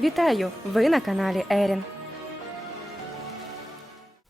Вітаю! Ви на каналі Ерін.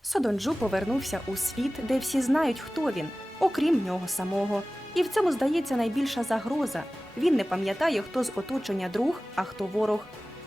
Содонджу повернувся у світ, де всі знають, хто він, окрім нього самого. І в цьому здається найбільша загроза. Він не пам'ятає, хто з оточення друг, а хто ворог.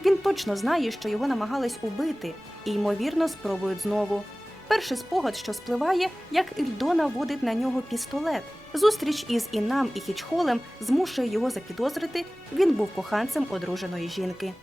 Він точно знає, що його намагались убити, і ймовірно спробують знову. Перший спогад, що спливає, як Ільдо наводить на нього пістолет. Зустріч із Інам і Хічхолем змушує його запідозрити. Він був коханцем одруженої жінки.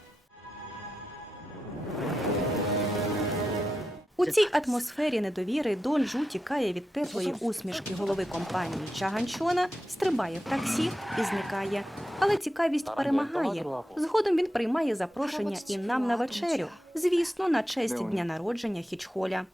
У цій атмосфері недовіри Дон Жу тікає від теплої усмішки голови компанії Чаганчона, стрибає в таксі і зникає. Але цікавість перемагає. Згодом він приймає запрошення і нам на вечерю. Звісно, на честь дня народження Хічхоля.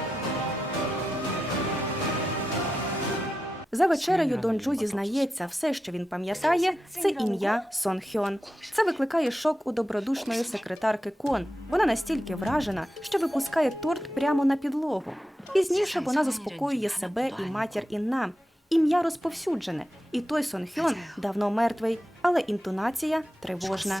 За вечерею Дон Джу зізнається, все, що він пам'ятає, це ім'я Сон Хьон. Це викликає шок у добродушної секретарки Кон. Вона настільки вражена, що випускає торт прямо на підлогу. Пізніше вона заспокоює себе і матір Іннам. Ім'я розповсюджене, і той Сон Хьон давно мертвий, але інтонація тривожна.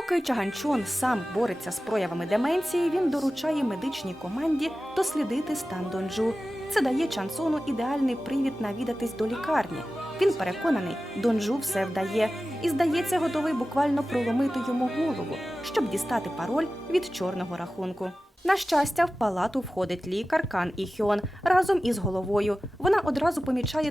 Поки Чаганчон сам бореться з проявами деменції, він доручає медичній команді дослідити стан Донджу. Це дає Чансону ідеальний привід навідатись до лікарні. Він переконаний, Донджу все вдає і, здається, готовий буквально проломити йому голову, щоб дістати пароль від чорного рахунку. На щастя, в палату входить лікар Кан Іхьон разом із головою. Вона одразу помічає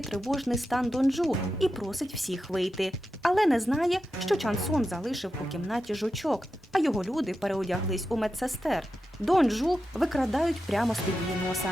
тривожний стан Донджу і просить всіх вийти. Але не знає, що Чансон залишив у кімнаті жучок, а його люди переодяглись у медсестер. Донджу викрадають прямо з-під її носа.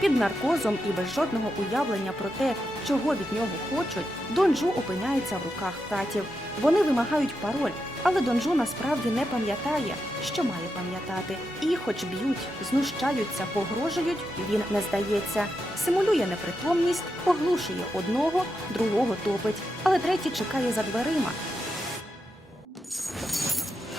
Під наркозом і без жодного уявлення про те, чого від нього хочуть, Донджу опиняється в руках катів. Вони вимагають пароль, але Донджу насправді не пам'ятає, що має пам'ятати. І, хоч б'ють, знущаються, погрожують, він не здається. Симулює непритомність, поглушує одного, другого топить, але третій чекає за дверима.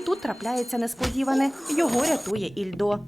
І тут трапляється несподіване. Його рятує Ільдо.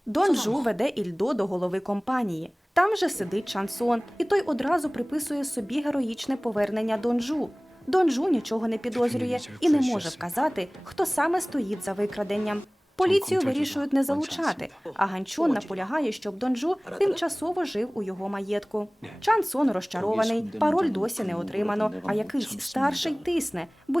Дон Жу веде Ільдо до голови компанії. Там же сидить Чансон, і той одразу приписує собі героїчне повернення Донжу. Донжу нічого не підозрює і не може вказати, хто саме стоїть за викраденням. Поліцію вирішують не залучати, а Ганчун наполягає, щоб Донжу тимчасово жив у його маєтку. Чан Сон розчарований, пароль досі не отримано, а якийсь старший тисне, бо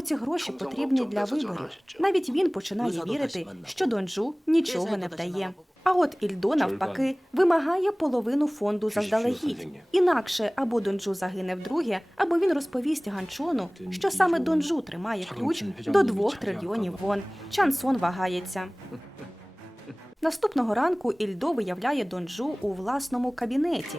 ці гроші потрібні для виборів. Навіть він починає вірити, що Донжу нічого не вдає. А от Ільдо навпаки вимагає половину фонду заздалегідь. Інакше або Донджу загине вдруге, або він розповість Ганчону, що саме Донджу тримає ключ до двох трильйонів вон. Чансон вагається. Наступного ранку Ільдо виявляє Донджу у власному кабінеті.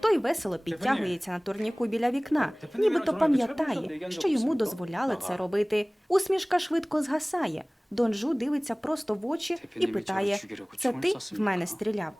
Той весело підтягується на турніку біля вікна, нібито пам'ятає, що йому дозволяли це робити. Усмішка швидко згасає. Донджу дивиться просто в очі і питає: Це ти в мене стріляв?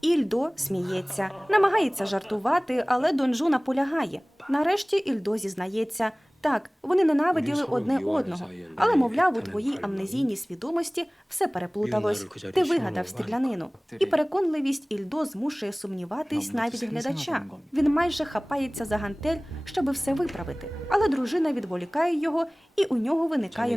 Ільдо сміється, намагається жартувати, але Донжу наполягає. Нарешті Ільдо зізнається. Так, вони ненавиділи одне одного, але, мовляв, у твоїй амнезійній свідомості все переплуталось. Ти вигадав стрілянину. І переконливість Ільдо змушує сумніватись навіть глядача. Він майже хапається за гантель, щоби все виправити. Але дружина відволікає його, і у нього виникає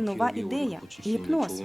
нова ідея гіпноз.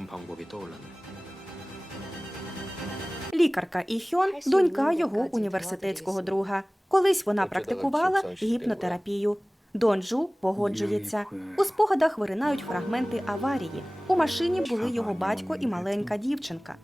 Лікарка Іхьон – донька його університетського друга. Колись вона практикувала гіпнотерапію. Донджу погоджується. У спогадах виринають фрагменти аварії. У машині були його батько і маленька дівчинка.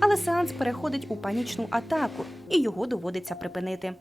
Але сеанс переходить у панічну атаку, і його доводиться припинити.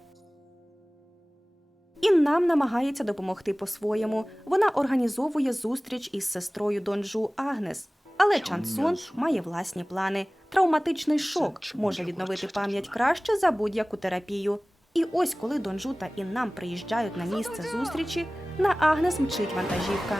І нам намагається допомогти по-своєму. Вона організовує зустріч із сестрою Донджу Агнес. Але Чансон має власні плани. Травматичний шок може відновити пам'ять краще за будь-яку терапію. І ось коли Донжу та Іннам приїжджають на місце зустрічі, на Агнес мчить вантажівка.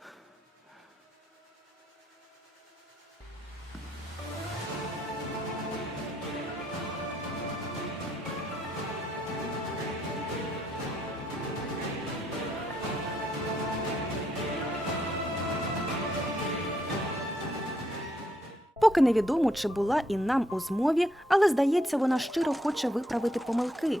Поки невідомо, чи була і нам у змові, але здається, вона щиро хоче виправити помилки.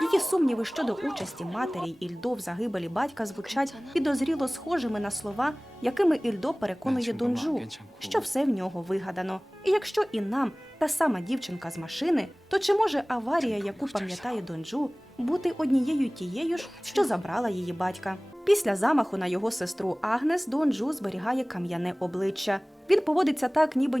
Її сумніви щодо участі матері Ільдо в загибелі батька звучать підозріло схожими на слова, якими Ільдо переконує Донжу, що все в нього вигадано. І якщо і нам та сама дівчинка з машини, то чи може аварія, яку пам'ятає Донжу, бути однією тією ж, що забрала її батька? Після замаху на його сестру Агнес Донжу зберігає кам'яне обличчя. Він поводиться так, ніби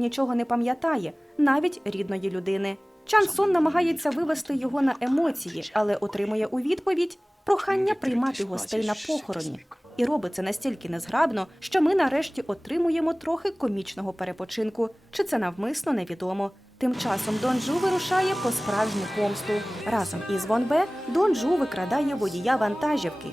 нічого не пам'ятає, навіть рідної людини. Чансон намагається вивести його на емоції, але отримує у відповідь прохання приймати гостей на похороні. І робить це настільки незграбно, що ми нарешті отримуємо трохи комічного перепочинку. Чи це навмисно невідомо. Тим часом Донжу вирушає по справжню помсту. Разом із Вон Бе Донжу викрадає водія вантажівки,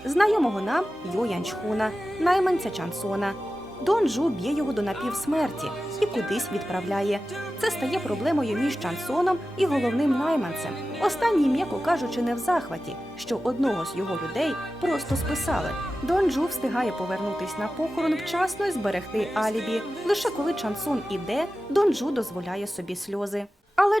знайомого нам Йо Янчхуна, найманця Чансона. Донжу б'є його до напівсмерті і кудись відправляє. Це стає проблемою між Чансоном і головним найманцем. Останній, м'яко кажучи, не в захваті, що одного з його людей просто списали. Донжу встигає повернутись на похорон вчасно і зберегти алібі. Лише коли Чансон іде, Донжу дозволяє собі сльози. Але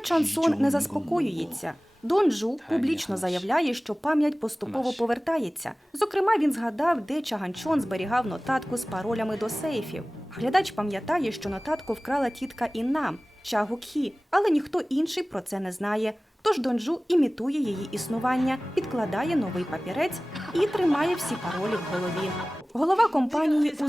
Чансон не заспокоюється. Донжу публічно заявляє, що пам'ять поступово повертається. Зокрема, він згадав, де Чаганчон зберігав нотатку з паролями до сейфів. Глядач пам'ятає, що нотатку вкрала тітка Іннам Ча Гукхі, але ніхто інший про це не знає. Тож Донжу імітує її існування, підкладає новий папірець і тримає всі паролі в голові. Голова компанії у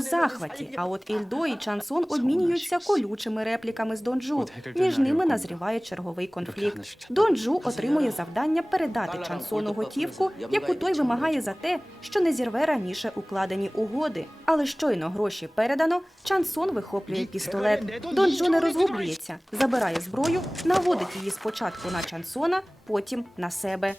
захваті, а от Ільдо і Чансон обмінюються колючими репліками з Донжу. Між ними назріває черговий конфлікт. Донжу отримує завдання передати Чансону готівку, яку той вимагає за те, що не зірве раніше укладені угоди. Але щойно гроші передано, Чансон вихоплює пістолет. Донжу не розгублюється, забирає зброю, наводить її спочатку на Чансона, потім на себе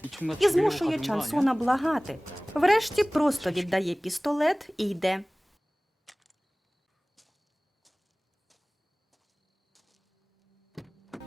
і змушує Чансона благати. Врешті просто віддає пістолет і йде.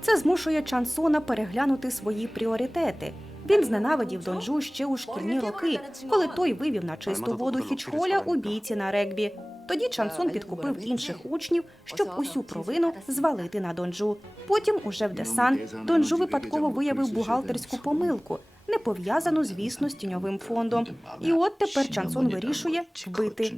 Це змушує Чансона переглянути свої пріоритети. Він зненавидів Донжу ще у шкільні роки, коли той вивів на чисту воду Хічхоля у бійці на регбі. Тоді Чансон підкупив інших учнів, щоб усю провину звалити на Донжу. Потім, уже в Десан, Донжу випадково виявив бухгалтерську помилку, не пов'язану, звісно, з тіньовим фондом. І от тепер Чансон вирішує вбити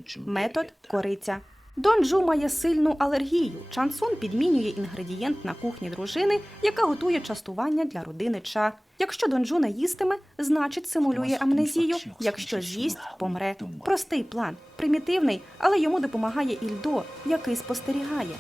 метод кориця. Донжу має сильну алергію. Чансон підмінює інгредієнт на кухні дружини, яка готує частування для родини Ча. Якщо Донжу не їстиме, значить симулює амнезію. Якщо з'їсть, помре. Простий план, примітивний, але йому допомагає Ільдо, який спостерігає.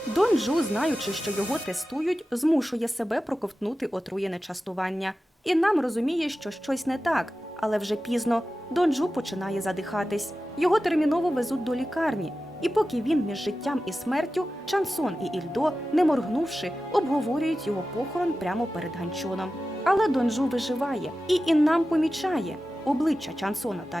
Донжу, знаючи, що його тестують, змушує себе проковтнути отруєне частування. І нам розуміє, що щось не так, але вже пізно. Донжу починає задихатись. Його терміново везуть до лікарні. І поки він між життям і смертю, Чансон і Ільдо, не моргнувши, обговорюють його похорон прямо перед ганчоном. Але Донжу виживає і Іннам помічає. Обличчя Чансона та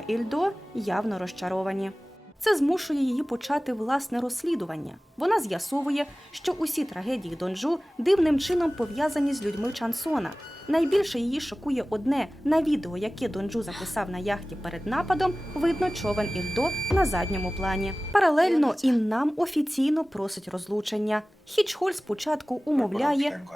Ільдо явно розчаровані. Це змушує її почати власне розслідування. Вона з'ясовує, що усі трагедії Донжу дивним чином пов'язані з людьми Чансона. Найбільше її шокує одне на відео, яке Донжу записав на яхті перед нападом, видно човен Ільдо на задньому плані. Паралельно Іннам офіційно просить розлучення. Хічхоль спочатку умовляє,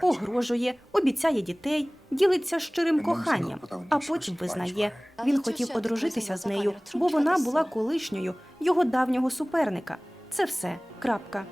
погрожує, обіцяє дітей, ділиться щирим коханням, а потім визнає. Він хотів одружитися з нею, бо вона була колишньою його давнього суперника. Це все. Крапка.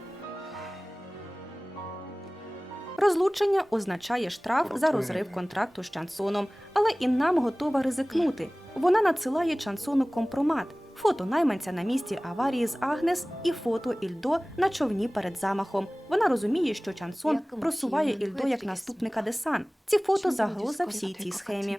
Розлучення означає штраф за розрив контракту з Чансоном, але і нам готова ризикнути. Вона надсилає Чансону компромат. Фото найманця на місці аварії з Агнес і фото Ільдо на човні перед замахом. Вона розуміє, що Чансон просуває Ільдо як наступника Десан. Ці фото загроза всій цій схемі.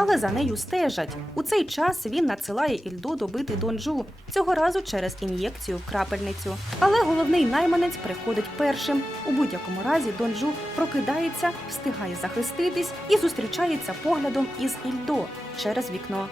Але за нею стежать. У цей час він надсилає Ільдо добити Донджу, цього разу через ін'єкцію в крапельницю. Але головний найманець приходить першим. У будь-якому разі Донджу прокидається, встигає захиститись і зустрічається поглядом із Ільдо через вікно.